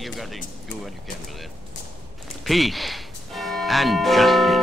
thing you've got to do what you can with it. Peace and justice.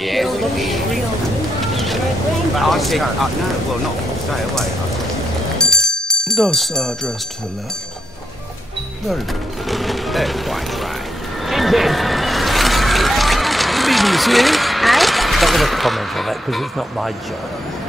Yes. Oh, I think, uh, oh, no, well, not stay away. Does uh, address to the left. Very good. That's quite right. Indeed. BBC. Aye. I'm not going to comment on that because it's not my job.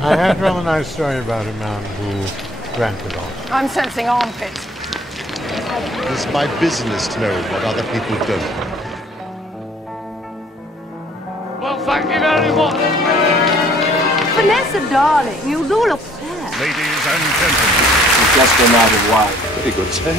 I had rather nice story about a man who ranted on. I'm sensing armpits. It's my business to know what other people don't. Well, thank you very much. Vanessa, darling, you do look fair. Ladies and gentlemen. She's just been out of wine. Very good, sir.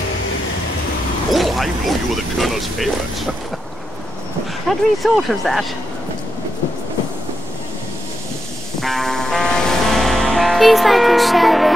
Oh, I know you were the Colonel's favorite. Had we thought of that? Please like. Thank you.